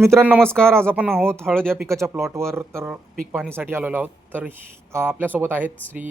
मित्रांनो नमस्कार. आज आपण आहोत हळद या पिकाच्या प्लॉटवर. तर पीक पाहणीसाठी आलेलो आहोत. तर आपल्यासोबत आहेत श्री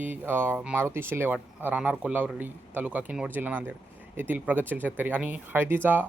मारुती शिलेवाड राहणार कोल्हावरडी तालुका किनवड जिल्हा नांदेड येथील प्रगतशील शेतकरी. आणि हळदीचा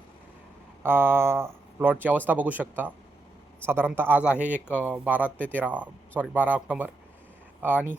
प्लॉटची अवस्था बघू शकता. साधारणतः आज आहे एक बारा ते तेरा सॉरी बारा ऑक्टोबर. आणि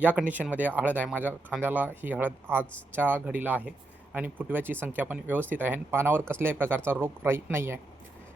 या कंडिशनमध्ये हळद आहे. माझ्या खांद्याला ही हळद आजच्या घडीला आहे. आणि फुटव्याची संख्या पण व्यवस्थित आहे. आणि पानावर कसल्याही प्रकारचा रोग राही नाही आहे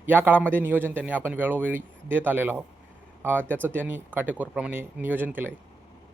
या काळामध्ये नियोजन त्यांनी आपण वेळोवेळी देत आलेलो आहोत. त्याचं त्यांनी काटेकोरप्रमाणे नियोजन केलं आहे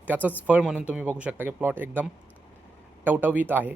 त्याचंच फळ म्हणून तुम्ही बघू शकता की प्लॉट एकदम टवटवीत आहे.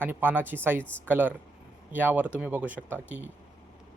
आणि पानाची साईज कलर यावर तुम्ही बघू शकता की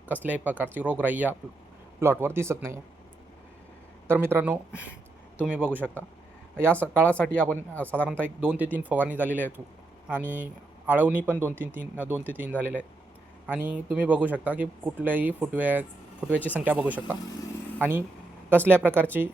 कसल्याही प्रकारची रोगराई या प्लॉटवर दिसत नाही आहे तर मित्रांनो तुम्ही बघू शकता. या स काळासाठी आपण साधारणतः एक दोन ते तीन फवारणी झालेली आहेत आणि आळवणी पण दोन तीन तीन दोन ते तीन झालेले आहेत. आणि तुम्ही बघू शकता की कुठल्याही फुटव्या फुटव्याची संख्या बघू शकता. आणि कसल्या प्रकारची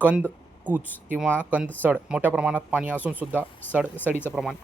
कंद कूच किंवा कंद सड मोठ्या प्रमाणात पाणी असूनसुद्धा सड सडीचं प्रमाण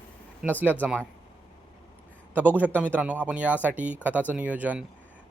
नसल्यात जमा आहे. तर बघू शकता मित्रांनो आपण यासाठी खताचं नियोजन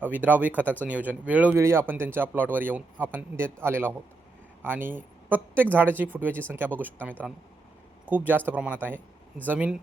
विद्राव्य खताचं नियोजन वेळोवेळी आपण त्यांच्या प्लॉटवर येऊन आपण देत आलेलो आहोत. आणि प्रत्येक झाडाची फुटव्याची संख्या बघू शकता मित्रांनो खूप जास्त प्रमाणात आहे. जमीन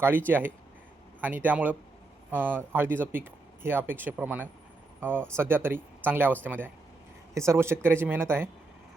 काळीची आहे आणि त्यामुळं हळदीचं पीक हे अपेक्षेप्रमाणे सध्या तरी चांगल्या अवस्थेमध्ये आहे. हे सर्व शेतकऱ्याची मेहनत आहे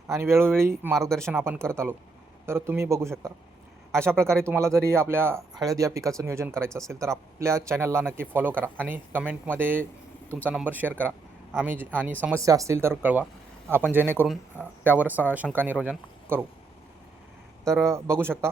आणि वेळोवेळी मार्गदर्शन आपण करत आलो तर तुम्ही बघू शकता. अशा प्रकारे तुम्हाला जरी आपल्या हळद या पिकाचं नियोजन करायचं असेल तर आपल्या चॅनलला नक्की फॉलो करा आणि कमेंटमध्ये तुमचा नंबर शेअर करा. आम्ही आणि समस्या असतील तर कळवा. आपण जेणेकरून त्यावर सा शंका निरोजन करू. तर बघू शकता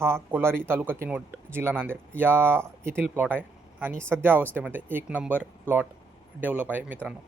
हा कोलारी तालुका किनवट जिल्हा नांदेड या येथील प्लॉट आहे. आणि सध्या अवस्थेमध्ये एक नंबर प्लॉट डेव्हलप आहे मित्रांनो.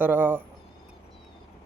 तर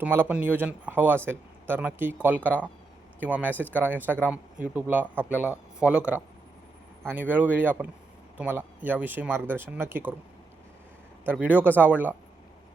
तुम्हाला पण नियोजन हवं असेल तर नक्की कॉल करा किंवा मेसेज करा इंस्टाग्राम यूट्यूबला आपल्याला फॉलो करा आणि वेळोवेळी आपण तुम्हाला याविषयी मार्गदर्शन नक्की करू. तर व्हिडिओ कसा आवडला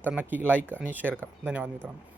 तर नक्की लाईक आणि शेअर करा. धन्यवाद मित्रांनो.